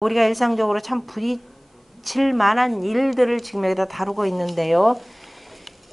우리가 일상적으로 참 부딪힐 만한 일들을 지금 여기다 다루고 있는데요.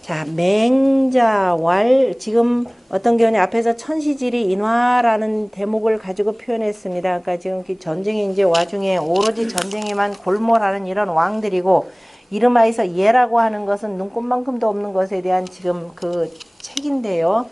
자, 맹자왈 지금 어떤 경우는 앞에서 천시질이 인화라는 대목을 가지고 표현했습니다. 그러니까 지금 그 전쟁이 이제 와중에 오로지 전쟁에만 골몰하는 이런 왕들이고 이름하여서 예라고 하는 것은 눈꽃만큼도 없는 것에 대한 지금 그 책인데요.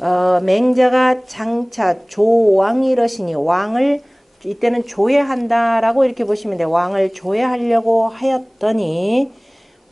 어, 맹자가 장차 조왕이러시니 왕을 이때는 조회한다라고 이렇게 보시면 돼요. 왕을 조회하려고 하였더니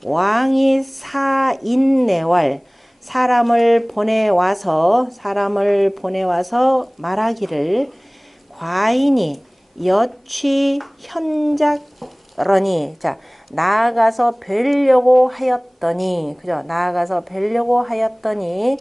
왕이 사인내왈 사람을 보내와서 사람을 보내와서 말하기를 과인이 여취 현작러니 자 나아가서 뵈려고 하였더니 그죠 나아가서 뵈려고 하였더니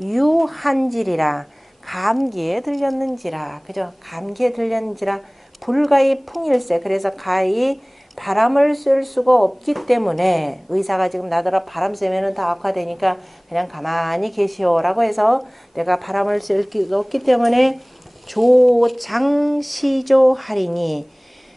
유한질이라 감기에 들렸는지라 그죠? 감기에 들렸는지라 불가히 풍일세. 그래서 가히 바람을 쐴 수가 없기 때문에 의사가 지금 나더러 바람 쐬면은 다 악화되니까 그냥 가만히 계시오라고 해서 내가 바람을 쐴수 없기 때문에 조장시조하리니.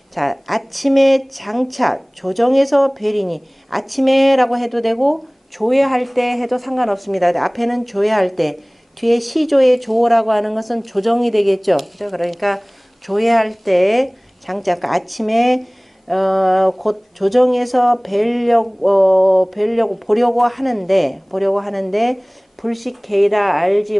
자 아침에 장차 조정에서 뵈리니. 아침에라고 해도 되고 조회할 때 해도 상관없습니다. 앞에는 조회할 때 뒤에 시조의 조라고 하는 것은 조정이 되겠죠. 그죠? 그러니까 조회할 때 장자 그러니까 아침에 어, 곧 조정해서 뵈려고 어, 뵈려고 보려고 하는데 보려고 하는데 불식케이라 알지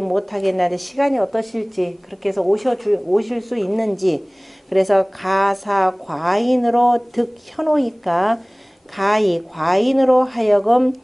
못하겠나데 시간이 어떠실지 그렇게 해서 오셔 주, 오실 수 있는지 그래서 가사 과인으로 득 현오이까 가히 과인으로 하여금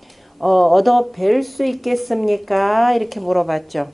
어, 얻어 뵐 수 있겠습니까? 이렇게 물어봤죠.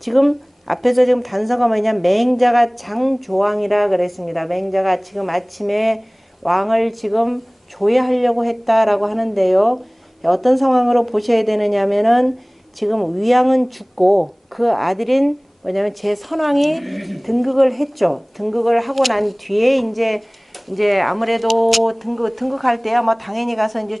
지금 앞에서 지금 단서가 뭐냐 맹자가 장조왕이라 그랬습니다. 맹자가 지금 아침에 왕을 지금 조회하려고 했다라고 하는데요. 어떤 상황으로 보셔야 되느냐면은 지금 위왕은 죽고 그 아들인 뭐냐면 제 선왕이 등극을 했죠. 등극을 하고 난 뒤에 이제 이제 아무래도 등극 등극할 때야 뭐 당연히 가서 이제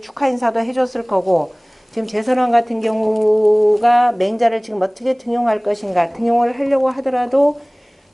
축하 인사도 해줬을 거고 지금 제선왕 같은 경우가 맹자를 지금 어떻게 등용할 것인가 등용을 하려고 하더라도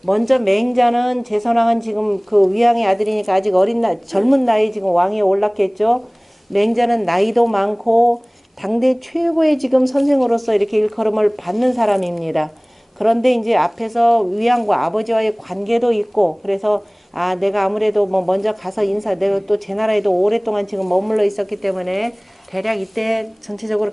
먼저 맹자는 제선왕은 지금 그 위왕의 아들이니까 아직 어린 나 젊은 나이 지금 왕위에 올랐겠죠. 맹자는 나이도 많고 당대 최고의 지금 선생으로서 이렇게 일컬음을 받는 사람입니다. 그런데 이제 앞에서 위왕과 아버지와의 관계도 있고 그래서 아 내가 아무래도 뭐 먼저 가서 인사 내가 또 제 나라에도 오랫동안 지금 머물러 있었기 때문에 대략 이때 전체적으로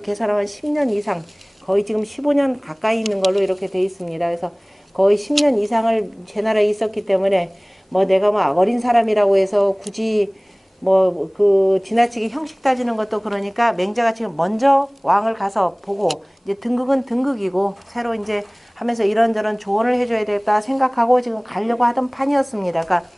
계산하면 10년 이상 거의 지금 15년 가까이 있는 걸로 이렇게 돼 있습니다. 그래서 거의 10년 이상을 제 나라에 있었기 때문에 뭐 내가 뭐 어린 사람이라고 해서 굳이 뭐 그 지나치게 형식 따지는 것도 그러니까 맹자가 지금 먼저 왕을 가서 보고 이제 등극은 등극이고 새로 이제 하면서 이런저런 조언을 해줘야 되겠다 생각하고 지금 가려고 하던 판이었습니다. 그러니까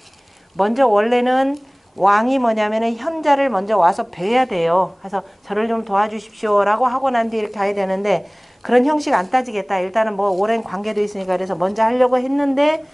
먼저 원래는 왕이 뭐냐면은 현자를 먼저 와서 뵈야 돼요. 그래서 저를 좀 도와주십시오라고 하고 난 뒤에 이렇게 가야 되는데 그런 형식 안 따지겠다. 일단은 뭐 오랜 관계도 있으니까 그래서 먼저 하려고 했는데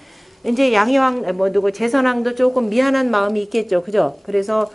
이제 양희왕 뭐 누구 재선왕도 조금 미안한 마음이 있겠죠. 그죠? 그래서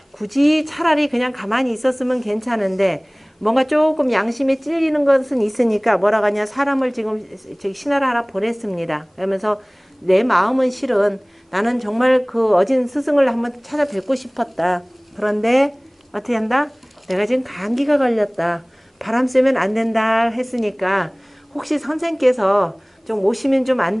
굳이 차라리 그냥 가만히 있었으면 괜찮은데 뭔가 조금 양심에 찔리는 것은 있으니까 뭐라 하냐 사람을 지금 신하를 하나 보냈습니다. 그러면서 내 마음은 실은 나는 정말 그 어진 스승을 한번 찾아뵙고 싶었다. 그런데 어떻게 한다? 내가 지금 감기가 걸렸다. 바람 쐬면 안 된다 했으니까 혹시 선생께서 좀 오시면 좀 안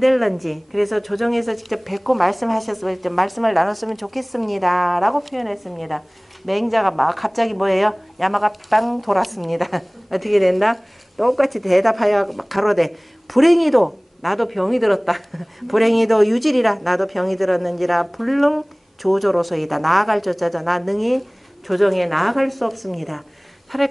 될런지 그래서 조정에서 직접 뵙고 말씀하셨을 때 말씀을 나눴으면 좋겠습니다. 라고 표현했습니다. 맹자가 막 갑자기 뭐예요? 야마가 빵 돌았습니다. 어떻게 된다? 똑같이 대답하여 가로되 불행히도 나도 병이 들었다. 불행히도 유질이라 나도 병이 들었는지라 불능 조조로서이다. 나아갈 조자죠. 나 능히 조정에 나아갈 수 없습니다. 차라리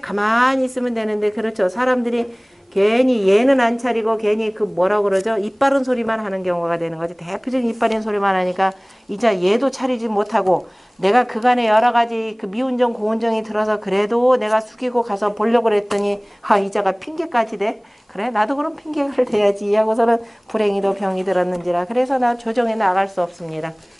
가만히 있으면 되는데 그렇죠. 사람들이 괜히 얘는 안 차리고 괜히 그 뭐라고 그러죠? 이빠른 소리만 하는 경우가 되는 거지. 대표적인 이빠른 소리만 하니까 이제 얘도 차리지 못하고 내가 그간에 여러 가지 그 미운정 고운정이 들어서 그래도 내가 숙이고 가서 보려고 그랬더니 아 이자가 핑계까지 돼. 그래 나도 그럼 핑계를 대야지 하고서는 불행히도 병이 들었는지라 그래서 나 조정에 나갈 수 없습니다.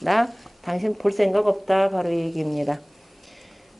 나 당신 볼 생각 없다 바로 이 얘기입니다.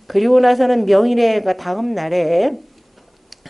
그리고 나서는 명일의 다음 날에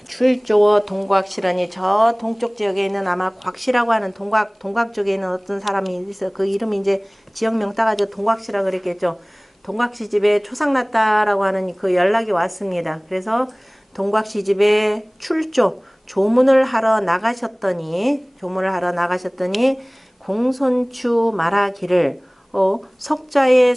출조어 동곽시라니 저 동쪽 지역에 있는 아마 곽시라고 하는 동곽 동곽 쪽에 있는 어떤 사람이 있어 그 이름이 이제 지역명 따가지고 동곽시라 그랬겠죠. 동곽시 집에 초상 났다라고 하는 그 연락이 왔습니다. 그래서 동곽시 집에 출조 조문을 하러 나가셨더니 조문을 하러 나가셨더니 공손추 말하기를 어, 석자의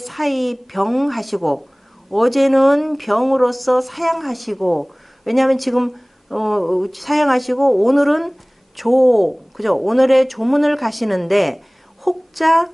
사이 병 하시고 어제는 병으로서 사양하시고 왜냐하면 지금 어, 사양하시고 오늘은 조 그죠? 오늘의 조문을 가시는데 혹자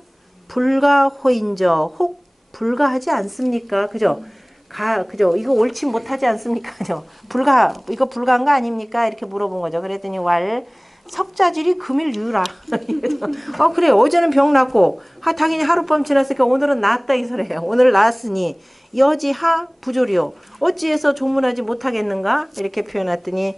불가호인저 혹 불가하지 않습니까? 그죠? 가 그죠? 이거 옳지 못하지 않습니까? 그죠? 불가 이거 불가한 거 아닙니까? 이렇게 물어본 거죠. 그랬더니 왈 석자질이 금일 유라. 어 그래 어제는 병 났고 하 당연히 하룻밤 지났으니까 오늘은 낫다 이 소리예요. 오늘 나았으니 여지하 부조리요 어찌해서 조문하지 못하겠는가 이렇게 표현했더니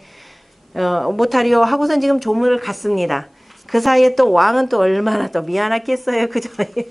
어, 못하리요 하고선 지금 조문을 갔습니다. 그 사이에 또 왕은 또 얼마나 또 미안했겠어요. 그죠?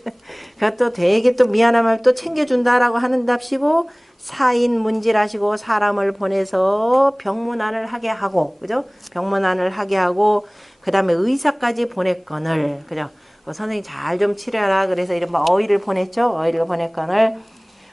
그또 되게 또 미안함을 또 챙겨준다라고 하는답시고 사인 문질하시고 사람을 보내서 병문안을 하게 하고 그죠? 병문안을 하게 하고 그 다음에 의사까지 보냈건을 그죠? 어, 선생님 잘 좀 치료하라 그래서 이른바 어의를 보냈죠. 어의를 보냈건을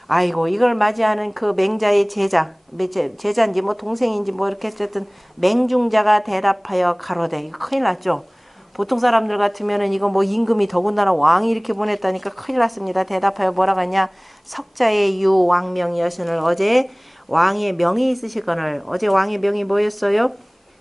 아이고 이걸 맞이하는 그 맹자의 제자 제- 제자인지 뭐 동생인지 뭐 이렇게 어쨌든 맹중자가 대답하여 가로되 큰일 났죠 보통 사람들 같으면은 이거 뭐 임금이 더군다나 왕이 이렇게 보냈다니까 큰일 났습니다 대답하여 뭐라고 하냐 석자의 유 왕명이 여신을 어제 왕의 명이 있으시거늘 어제 왕의 명이 뭐였어요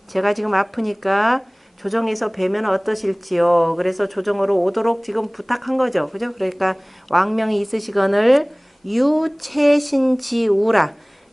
제가 지금 아프니까 조정에서 뵈면 어떠실지요. 그래서 조정으로 오도록 지금 부탁한 거죠. 그죠? 그러니까 왕명이 있으시거늘 유채신지우라.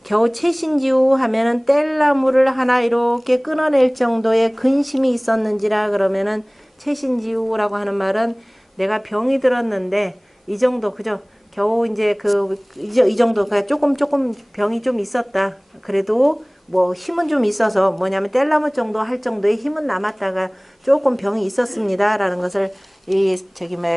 겨우 채신지우 하면은 뗄나무를 하나 이렇게 끊어낼 정도의 근심이 있었는지라 그러면은 채신지우라고 하는 말은 내가 병이 들었는데 이 정도 그죠? 겨우 이제 그 이 정도 그 조금 조금 병이 좀 있었다. 그래도 뭐 힘은 좀 있어서 뭐냐면 뗄나무 정도 할 정도의 힘은 남았다가 조금 병이 있었습니다라는 것을 이 저기 뭐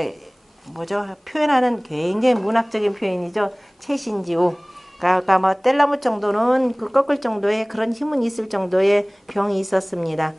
뭐죠? 표현하는 굉장히 문학적인 표현이죠. 채신지우 그러니까 뭐 뗄나무 정도는 그 꺾을 정도의 그런 힘은 있을 정도의 병이 있었습니다.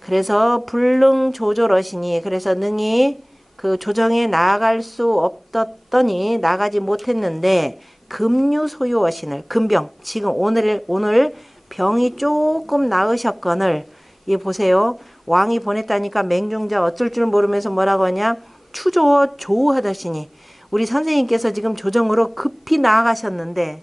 그래서 불능 조조러시니 그래서 능히 그 조정에 나아갈 수 없었더니 나가지 못했는데 금류 소유어신을 금병 지금 오늘 오늘 병이 조금 나으셨거늘 이 보세요. 왕이 보냈다니까 맹중자 어쩔 줄 모르면서 뭐라고 하냐 추조 조하다시니 우리 선생님께서 지금 조정으로 급히 나아가셨는데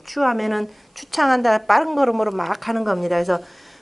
추하면은 추창한다 빠른 걸음으로 막 하는 겁니다. 그래서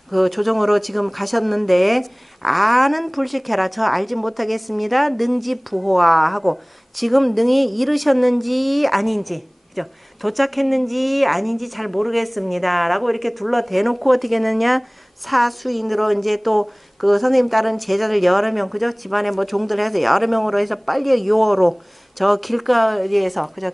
그 조정으로 지금 가셨는데 아는 불식해라 저 알지 못하겠습니다. 능지 부호화 하고 지금 능이 이르셨는지 아닌지 그죠? 도착했는지 아닌지 잘 모르겠습니다. 라고 이렇게 둘러 대놓고 어떻게 했느냐 사수인으로 이제 또 그 선생님 따른 제자들 여러 명 그죠? 집안에 뭐 종들 해서 여러 명으로 해서 빨리 요어로 저 길거리에서 그죠?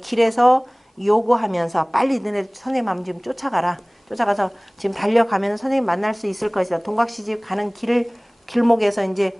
길에서 요구하면서 빨리 너네 선생님 한번 지금 쫓아가라. 쫓아가서 지금 달려가면 선생님 만날 수 있을 것이다. 동각시집 가는 길 길목에서 이제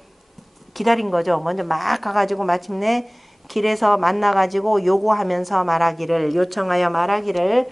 기다린 거죠. 먼저 막 가가지고 마침내 길에서 만나가지고 요구하면서 말하기를 요청하여 말하기를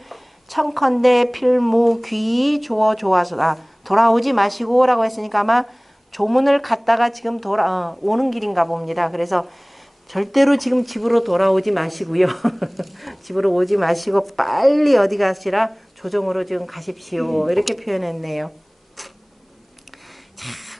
청컨대 필무 귀 조어 조화소다 돌아오지 마시고라고 했으니까 아마 조문을 갔다가 지금 돌아 어, 오는 길인가 봅니다. 그래서 절대로 지금 집으로 돌아오지 마시고요. 집으로 오지 마시고 빨리 어디 가시라 조정으로 지금 가십시오. 이렇게 표현했네요.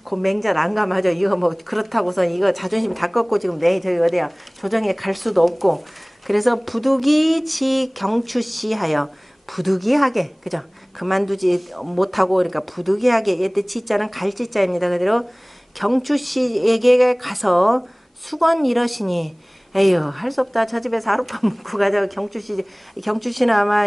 그 맹자 난감하죠. 이거 뭐 그렇다고서 이거 자존심 다 꺾고 지금 내 저기 어디야 조정에 갈 수도 없고 그래서 부득이 지 경추시하여 부득이하게 그죠? 그만두지 못하고 그러니까 부득이하게 얘때 지자는 갈지자입니다. 그대로 경추 씨에게 가서 수건 이러시니 에휴 할 수 없다 저 집에서 하룻밤 묵고 가자 경추 씨 경추 씨는 아마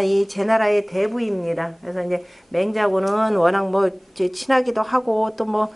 이 제 나라의 대부입니다 그래서 이제 맹자고는 워낙 뭐 친하기도 하고 또 뭐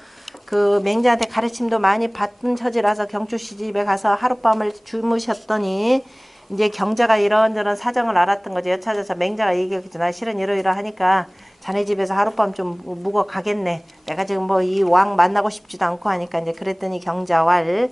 그 맹자한테 가르침도 많이 받은 처지라서 경추 씨 집에 가서 하룻밤을 주무셨더니 이제 경자가 이런저런 사정을 알았던 거죠. 여차저차 맹자가 얘기했죠. 나 실은 이러이러 하니까 자네 집에서 하룻밤 좀 묵어 가겠네. 내가 지금 뭐 이 왕 만나고 싶지도 않고 하니까 이제 그랬더니 경자왈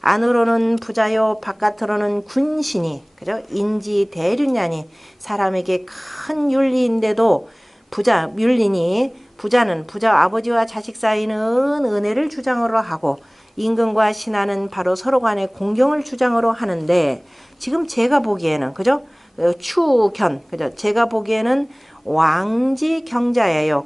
안으로는 부자요 바깥으로는 군신이 그죠? 인지 대륜냐니 사람에게 큰 윤리인데도 부자 윤리니 부자는 부자 아버지와 자식 사이는 은혜를 주장으로 하고 임금과 신하는 바로 서로 간의 공경을 주장으로 하는데 지금 제가 보기에는 그죠? 어, 추견 그죠? 제가 보기에는 왕지 경자예요.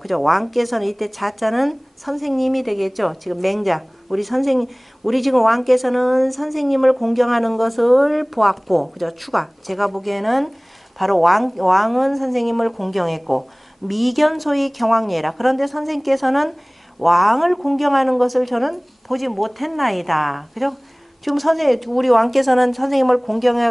그죠? 왕께서는 이때 자자는 선생님이 되겠죠. 지금 맹자 우리 선생님 우리 지금 왕께서는 선생님을 공경하는 것을 보았고 그죠? 추가 제가 보기에는 바로 왕 왕은 선생님을 공경했고 미견소위 경왕예라. 그런데 선생께서는 왕을 공경하는 것을 저는 보지 못했나이다. 그죠? 지금 선생 우리 왕께서는 선생님을 공경해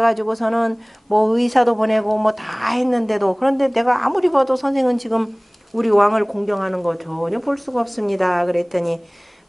가지고서는 뭐 의사도 보내고 뭐 다 했는데도 그런데 내가 아무리 봐도 선생은 지금 우리 왕을 공경하는 거 전혀 볼 수가 없습니다. 그랬더니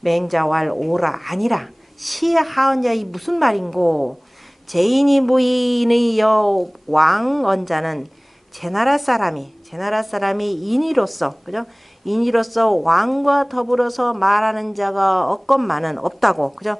맹자왈 오라 아니라 시하언자 이 무슨 말인고 제인이 부인의 여 왕 언자는 제 나라 사람이 제 나라 사람이 인이로서 그죠? 인이로서 왕과 더불어서 말하는 자가 없건만은 없다고 그죠?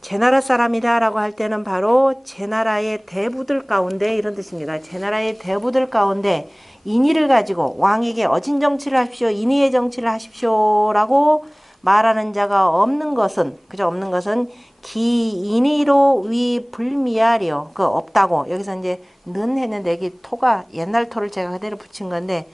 제 나라 사람이다 라고 할 때는 바로 제 나라의 대부들 가운데 이런 뜻입니다. 제 나라의 대부들 가운데 인의를 가지고 왕에게 어진 정치를 하십시오. 인의의 정치를 하십시오 라고 말하는 자가 없는 것은 그죠? 없는 것은 기인의로 위 불미하리요. 그 없다고 여기서 이제 는 했는데 여기 토가 옛날 토를 제가 그대로 붙인 건데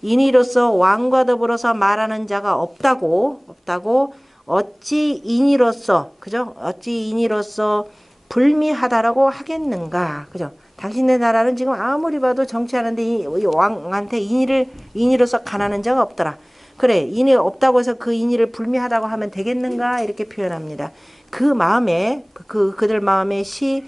인의로서 왕과 더불어서 말하는 자가 없다고 없다고 어찌 인이로서 그죠? 어찌 인이로서 불미하다라고 하겠는가 그죠? 당신네 나라는 지금 아무리 봐도 정치하는데 이 왕한테 인의를 인의로서 가난한 자가 없더라. 그래 인이 없다고 해서 그 인의를 불미하다고 하면 되겠는가 이렇게 표현합니다. 그 마음에 그 그들 마음에 시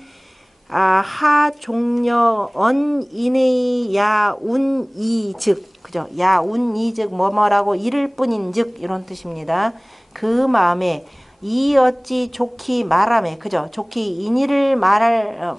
아, 하 종려 언인의 야운이 즉 그죠? 야운이 즉 뭐뭐라고 이를 뿐인 즉 이런 뜻입니다. 그 마음에 이 어찌 좋기 말함에 그죠? 좋기 인의를 말할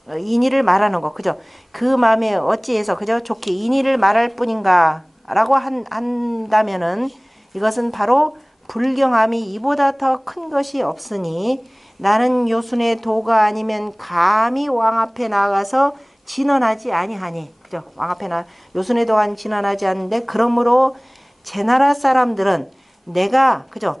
어, 인의를 말하는 거 그죠? 그 마음에 어찌해서 그죠? 좋기 인의를 말할 뿐인가라고 한, 한다면은 이것은 바로 불경함이 이보다 더 큰 것이 없으니 나는 요순의 도가 아니면 감히 왕 앞에 나가서 진언하지 아니하니 그죠? 왕 앞에 나 요순의 도가 진언하지 않는데 그러므로 제 나라 사람들은 내가 그죠?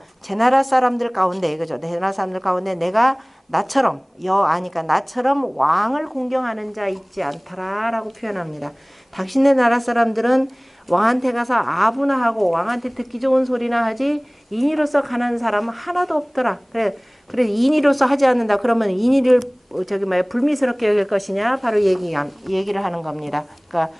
제 나라 사람들 가운데 그죠? 내 나라 사람들 가운데 내가 나처럼 여 아니까 나처럼 왕을 공경하는 자 있지 않더라라고 표현합니다. 당신네 나라 사람들은 왕한테 가서 아부나 하고 왕한테 듣기 좋은 소리나 하지 인의로서 가는 사람은 하나도 없더라. 그래 그래 인의로서 하지 않는다. 그러면 인의를 저기 뭐야 불미스럽게 여길 것이냐? 바로 얘기 얘기를 하는 겁니다. 그러니까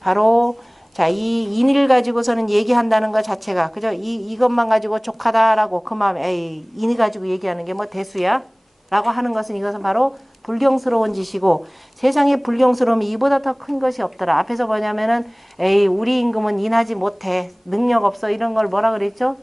바로 자, 이 인의를 가지고서는 얘기한다는 것 자체가 그죠? 이 이것만 가지고 족하다라고 그 마음에 에이 인의 가지고 얘기하는 게 뭐 대수야? 라고 하는 것은 이것은 바로 불경스러운 짓이고 세상에 불경스러움이 이보다 더 큰 것이 없더라. 앞에서 뭐냐면은 에이 우리 임금은 인하지 못해 능력 없어 이런 걸 뭐라 그랬죠?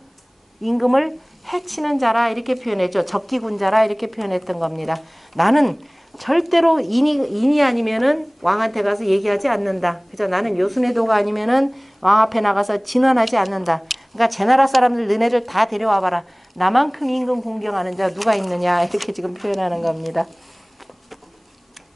임금을 해치는 자라 이렇게 표현했죠. 적기군 자라 이렇게 표현했던 겁니다. 나는 절대로 인이, 인이 아니면은 왕한테 가서 얘기하지 않는다. 그죠? 나는 요순의도가 아니면은 왕 앞에 나가서 진언하지 않는다. 그러니까 제 나라 사람들 너네를 다 데려와 봐라. 나만큼 임금 공경하는 자 누가 있느냐 이렇게 지금 표현하는 겁니다.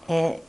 예,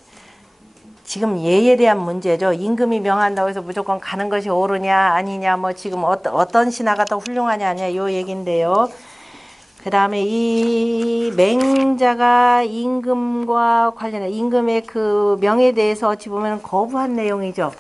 지금 예에 대한 문제죠. 임금이 명한다고 해서 무조건 가는 것이 옳으냐 아니냐 뭐 지금 어떤 어떤 신하가 더 훌륭하냐 아니냐 요 얘긴데요. 그 다음에 이 맹자가 임금과 관련해 임금의 그 명에 대해서 어찌 보면 거부한 내용이죠.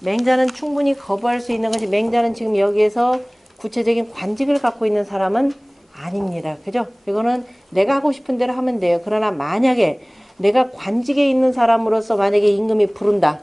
맹자는 충분히 거부할 수 있는 것이 맹자는 지금 여기에서 구체적인 관직을 갖고 있는 사람은 아닙니다. 그죠? 이거는 내가 하고 싶은 대로 하면 돼요. 그러나 만약에 내가 관직에 있는 사람으로서 만약에 임금이 부른다.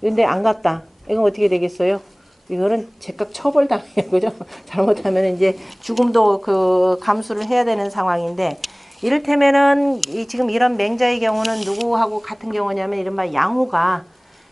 근데 안 갔다. 이건 어떻게 되겠어요? 이거는 제각 처벌당해요. 그죠? 잘못하면 이제 죽음도 그 감수를 해야 되는 상황인데 이를테면은 이 지금 이런 맹자의 경우는 누구하고 같은 경우냐면 이른바 양후가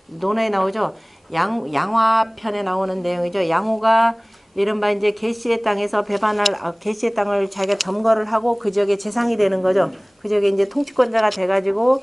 논에 나오죠. 양, 양화편에 나오는 내용이죠. 양후가 이른바 이제 개시의 땅에서 배반할 아, 개시의 땅을 자기가 점거를 하고 그 지역에 재상이 되는 거죠. 그 지역에 이제 통치권자가 돼가지고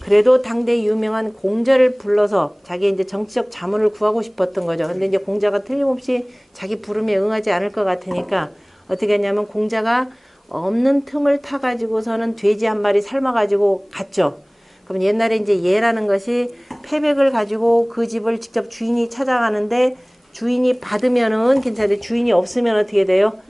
그래도 당대 유명한 공자를 불러서 자기 이제 정치적 자문을 구하고 싶었던 거죠. 근데 이제 공자가 틀림없이 자기 부름에 응하지 않을 것 같으니까 어떻게 했냐면 공자가 없는 틈을 타가지고서는 돼지 한 마리 삶아가지고 갔죠. 그럼 옛날에 이제 예라는 것이 패백을 가지고 그 집을 직접 주인이 찾아가는데 주인이 받으면은 괜찮은데 주인이 없으면 어떻게 돼요?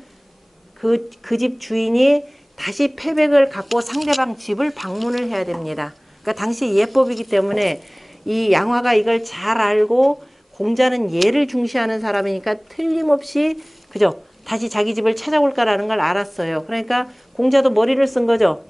그 그 집 주인이 다시 패백을 갖고 상대방 집을 방문을 해야 됩니다. 그러니까 당시 예법이기 때문에 이 양화가 이걸 잘 알고 공자는 예를 중시하는 사람이니까 틀림없이 그죠? 다시 자기 집을 찾아올까라는 걸 알았어요. 그러니까 공자도 머리를 쓴 거죠.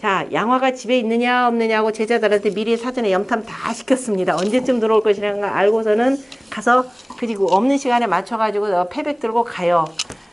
자, 양화가 집에 있느냐 없느냐고 제자들한테 미리 사전에 염탐 다 시켰습니다. 언제쯤 들어올 것이라는 걸 알고서는 가서 그리고 없는 시간에 맞춰가지고 패백 들고 가요.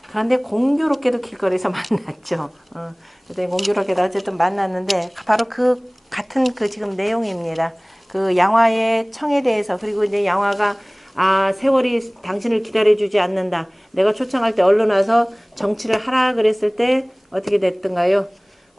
그런데 공교롭게도 길거리에서 만났죠. 어, 공교롭게도 어쨌든 만났는데 바로 그 같은 그 지금 내용입니다. 그 양화의 청에 대해서 그리고 이제 양화가 아 세월이 당신을 기다려주지 않는다. 내가 초청할 때 얼른 와서 정치를 하라 그랬을 때 어떻게 됐던가요?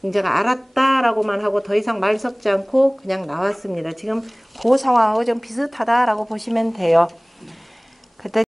공자가 알았다라고만 하고 더 이상 말 섞지 않고 그냥 나왔습니다. 지금 그 상황하고 좀 비슷하다라고 보시면 돼요. 그때